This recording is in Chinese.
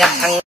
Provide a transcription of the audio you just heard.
呀疼